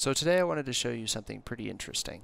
So today I wanted to show you something pretty interesting.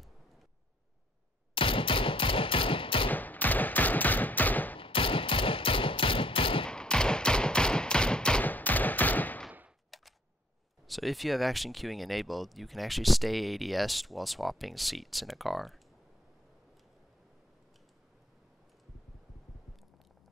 So if you have action queuing enabled, you can actually stay ADS while swapping seats in a car.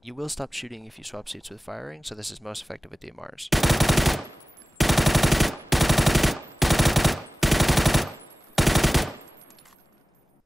You will stop shooting if you swap seats with firing, so this is most effective with DMRs.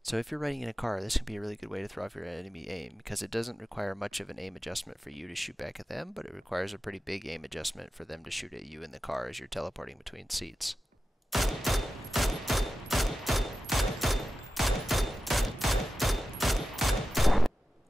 So if you're riding in a car, this can be a really good way to throw off your enemy aim because it doesn't require much of an aim adjustment for you to shoot back at them, but it requires a pretty big aim adjustment for them to shoot at you in the car as you're teleporting between seats.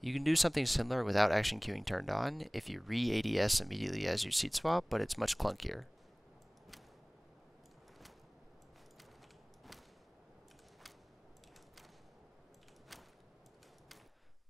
You can do something similar without action queuing turned on if you re-ADS immediately as you seat swap, but it's much clunkier.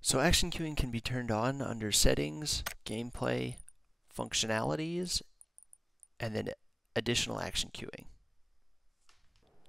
So action queuing can be turned on under settings, gameplay, functionalities, and then additional action queuing.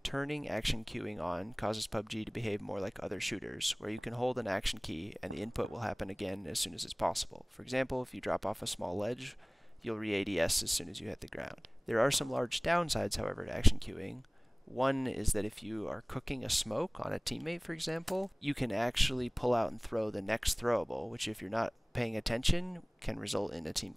Turning action queuing on causes PUBG to behave more like other shooters, where you can hold an action key and the input will happen again as soon as it's possible. For example, if you drop off a small ledge, you'll re-ADS as soon as you hit the ground. There are some large downsides, however, to action queuing, one is that if you are cooking a smoke on a teammate, for example, you can actually pull out and throw the next throwable, which if you're not paying attention, can result in a team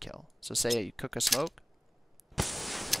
kill. So say you cook a smoke,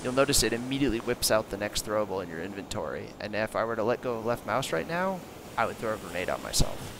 you'll notice it immediately whips out the next throwable in your inventory. And if I were to let go of left mouse right now, I would throw a grenade out myself.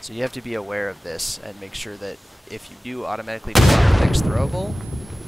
So you have to be aware of this and make sure that if you do automatically pull out the next throwable,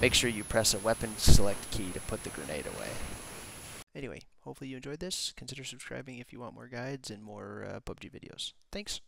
make sure you press a weapon select key to put the grenade away. Anyway, hopefully you enjoyed this. Consider subscribing if you want more guides and more uh, PUBG videos. Thanks!